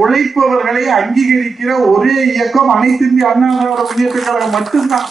உழைப்பவர்களை அங்கீகரிக்கிற ஒரே இயக்கம் அனைத்து இந்திய அண்ணா திராவிட முன்னேற்ற கழகம் மட்டும்தான்.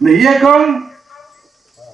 இந்த இயக்கம்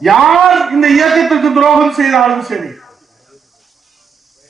யார் இந்த இயக்கத்திற்கு துரோகம் செய்தாலும் சரி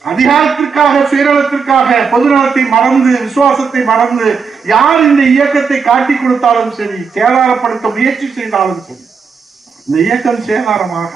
அதிகாரத்திற்காக சுயநலத்திற்காக பொதுநலத்தை மறந்து விசுவாசத்தை மறந்து யார் இந்த இயக்கத்தை காட்டி கொடுத்தாலும் சரி சேதாரப்படுத்த முயற்சி செய்தாலும் சரி இந்த இயக்கம் சேதாரமாக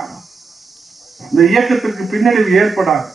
இந்த இயக்கத்திற்கு பின்னடைவு ஏற்படாது.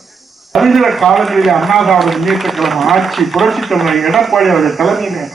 வருகிற காலங்களில் அண்ணாதிராவிட முன்னேற்ற கழகம் ஆட்சி புரட்சி தலைவர் எடப்பாடி அவர்கள் தலைமையில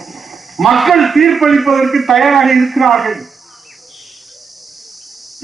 மக்கள் தீர்ப்பளிப்பதற்கு தயாராக இருக்கிறார்கள்.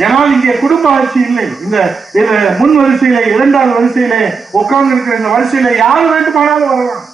ஏனால் இங்கே குடும்ப ஆட்சி இல்லை. இந்த இந்த முன் வரிசையில இரண்டாவது வரிசையில உட்கார்ந்து இருக்கிற இந்த வரிசையில யார் வேண்டுமானாலும் வரலாம்.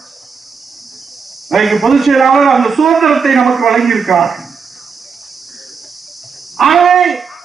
இன்னைக்கு பொதுச் செயலாளர் அந்த சுதந்திரத்தை நமக்கு வழங்கியிருக்கிறார் ஆகவே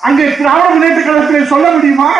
அங்கே திராவிட முன்னேற்ற கழகத்திலே சொல்ல முடியுமா?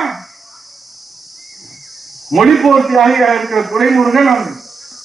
மொழிபோர்த்தியாக இருக்கிற துறைமுருகன் நான்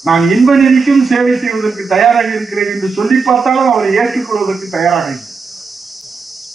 நான் இன்ப நிதிக்கும் சேவை செய்வதற்கு தயாராக இருக்கிறேன் என்று சொல்லி பார்த்தாலும் அவரை ஏற்றுக்கொள்வதற்கு தயாராக இல்லை.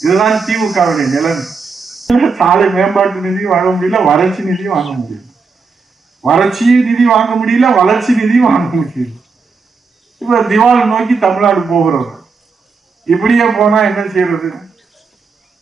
இதுதான் திமுகவுடைய நிலைமை. சாலை மேம்பாட்டு நிதி வாங்க முடியல வறட்சி நிதியும் வாங்க முடியல. வறட்சி நிதி வாங்க முடியல வளர்ச்சி நிதியும் வாங்க முடியல. இப்ப திவால் நோக்கி தமிழ்நாடு போகிறோம். இப்படியே போனா என்ன செய்யறது?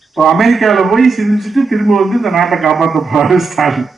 இப்போ அமெரிக்காவில் போய் சிந்திச்சுட்டு திரும்ப வந்து இந்த நாட்டை காப்பாற்ற போறாரு ஸ்டாலின்.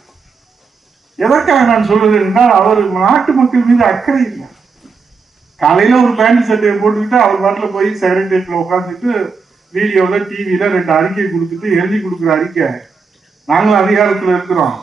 எதற்காக நான் சொல்றது என்றால் அவர் நாட்டு மக்கள் மீது அக்கறை இல்லை. காலையில் ஒரு பேண்ட் சட்டையை போட்டுக்கிட்டு அவர் பாட்டில் போய் செக்ரட்டரியேட்ல உட்காந்துட்டு வீடியோவில் டிவியில ரெண்டு அறிக்கை கொடுத்துட்டு எழுதி கொடுக்குற அறிக்கை. நாங்களும் அதிகாரத்தில் இருக்கிறோம்.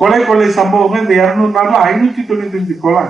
கொலை கொள்ளை சம்பவம் இந்த இரநூறு நாளில் ஐநூற்றி தொண்ணூற்றி அஞ்சு கொலை.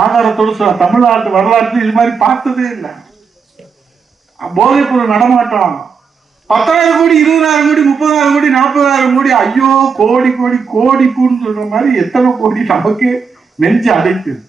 ஆதாரத்தோடு சொல்ல தமிழ்நாட்டு வரலாற்று இது மாதிரி பார்த்ததே இல்லை. போதைப்பொருள் நடமாட்டம். பத்தாயிரம் கோடி இருபதாயிரம் கோடி முப்பதாயிரம் கோடி நாற்பதாயிரம் கோடி ஐயோ கோடி கோடி கோடி பூன்னு சொல்ற மாதிரி எத்தனை கோடி நமக்கு நெஞ்சு அடைக்குது.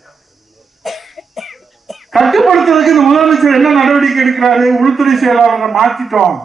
கட்டுப்படுத்துறதுக்கு இந்த முதலமைச்சர் என்ன நடவடிக்கை எடுக்கிறாரு? உள்துறை செயலாளரை மாத்திட்டோம்.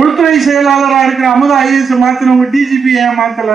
உள்துறை செயலாளரா இருக்கிற அமுதா ஐஏஎஸ் மாத்தினவங்க டிஜிபி ஏன் மாத்தல?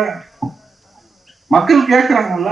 மக்கள் கேட்கிறாங்கல்ல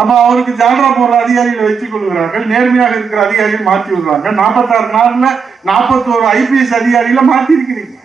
அப்ப அவருக்கு ஜால்ரா போடுற அதிகாரிகளை வச்சு கொள்கிறார்கள். நேர்மையாக இருக்கிற அதிகாரிகள் மாத்தி விடுறாங்க நாற்பத்தாறு நாள்ல நாற்பத்தோரு ஐபிஎஸ் அதிகாரிகளை மாத்தி இருக்கிறீங்க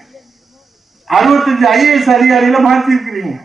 அறுபத்தஞ்சு ஐஏஎஸ் அதிகாரிகளை மாத்தி இருக்கிறீங்க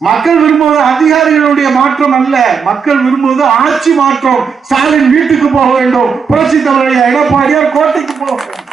மக்கள் விரும்புவது அதிகாரிகளுடைய மாற்றம் அல்ல. மக்கள் விரும்புவது ஆட்சி மாற்றம். ஸ்டாலின் வீட்டுக்கு போக வேண்டும். புரட்சி தலைவர் எடப்பாடியார் கோட்டைக்கு போக வேண்டும்.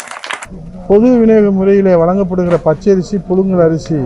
பொது விநியோக முறையிலே வழங்கப்படுகிற பச்சரிசி புழுங்கல் அரிசி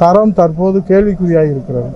தரம் தற்போது கேள்விக்குறியாக இருக்கிறது.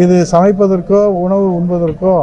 இது சமைப்பதற்கோ உணவு உண்பதற்கோ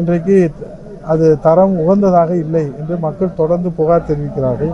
இன்றைக்கு அது தரம் உகந்ததாக இல்லை என்று மக்கள் தொடர்ந்து புகார் தெரிவிக்கிறார்கள்.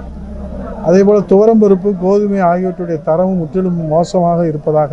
அதேபோல் துவரம்பருப்பு கோதுமை ஆகியவற்றுடைய தரமும் முற்றிலும் மோசமாக இருப்பதாக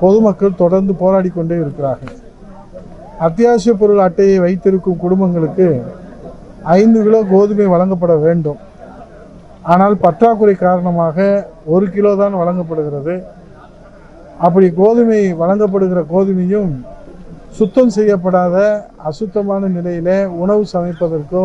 பொதுமக்கள் தொடர்ந்து போராடி கொண்டே இருக்கிறார்கள். அத்தியாவசிய பொருள் அட்டையை வைத்திருக்கும் குடும்பங்களுக்கு ஐந்து கிலோ கோதுமை வழங்கப்பட வேண்டும். ஆனால் பற்றாக்குறை காரணமாக ஒரு கிலோ தான் வழங்கப்படுகிறது. அப்படி கோதுமை வழங்கப்படுகிற கோதுமையும் சுத்தம் செய்யப்படாத அசுத்தமான நிலையில் உணவு சமைப்பதற்கோ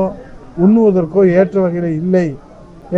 உண்ணுவதற்கோ ஏற்ற வகையில் இல்லை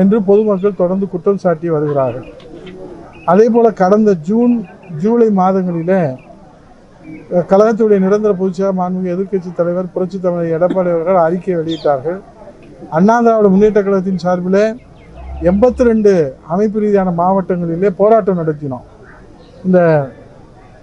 என்று பொதுமக்கள் தொடர்ந்து குற்றம் சாட்டி வருகிறார்கள். அதே போல் கடந்த ஜூன் ஜூலை மாதங்களிலே கழகத்துடைய நிரந்தர பொதுச்செயலாளர் மாண்புமிகு எதிர்க்கட்சி தலைவர் புரட்சி தலைவர் எடப்பாடி அவர்கள் அறிக்கை வெளியிட்டார்கள். அண்ணா திராவிட முன்னேற்ற கழகத்தின் சார்பில் எண்பத்தி ரெண்டு அமைப்பு ரீதியான மாவட்டங்களிலே போராட்டம் நடத்தினோம். இந்த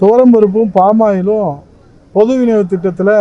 துவரம்பருப்பும் பாமாயிலும் பொது விநியோக திட்டத்தில்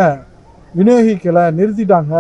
விநியோகிக்கலை நிறுத்திட்டாங்க.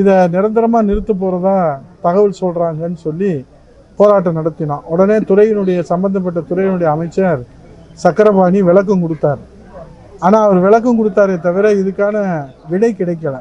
இதை நிரந்தரமாக நிறுத்த போகிறதா தகவல் சொல்கிறாங்கன்னு சொல்லி போராட்டம் நடத்தினான். உடனே துறையினுடைய சம்பந்தப்பட்ட துறையினுடைய அமைச்சர் சக்கரபாணி விளக்கம் கொடுத்தார். ஆனால் அவர் விளக்கம் கொடுத்தாரே தவிர இதுக்கான விடை கிடைக்கல.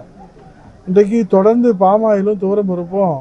இன்றைக்கு தொடர்ந்து பாமாயிலும் துவரம்பருப்பும்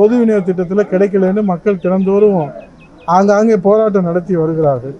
பொது விநியோக திட்டத்தில் கிடைக்கலன்னு மக்கள் தினந்தோறும் ஆங்காங்கே போராட்டம் நடத்தி வருகிறார்கள்.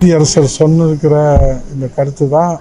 அரசர் சொன்னிருக்கிற இந்த கருத்து தான்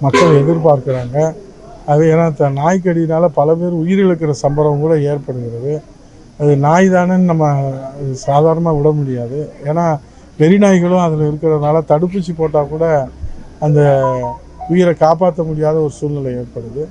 மக்கள் எதிர்பார்க்குறாங்க. அது ஏன்னா த- நாய்க்கடியினால் பல பேர் உயிரிழக்கிற சம்பவம் கூட ஏற்படுகிறது. அது நாய் தானேன்னு நம்ம சாதாரணமாக விட முடியாது. ஏன்னா வெறி நாய்களும் அதில் இருக்கிறதுனால தடுப்பூசி போட்டால் கூட அந்த உயிரை காப்பாற்ற முடியாத ஒரு சூழ்நிலை ஏற்படுது.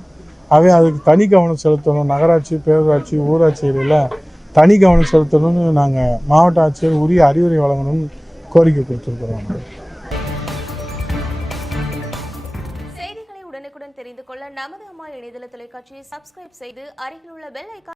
அவை அதுக்கு தனி கவனம் செலுத்தணும். நகராட்சி பேரூராட்சி ஊராட்சிகளில் தனி கவனம் செலுத்தணும்னு நாங்கள் மாவட்ட ஆட்சியர் உரிய அறிவுரை வழங்கணும்னு கோரிக்கை கொடுத்துருக்குறோம். செய்திகளை உடனுக்குடன் தெரிந்து கொள்ள நமது அம்மா இணையதள தொலைக்காட்சியை சப்ஸ்கிரைப் செய்து அருகில் உள்ள பெல் ஐக்கா